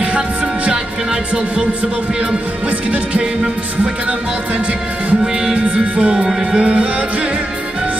Handsome Jack and I all boats of opium, whiskey that came from Twickenham, authentic queens and phony virgins.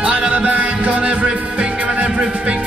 I have a bank on every finger and every finger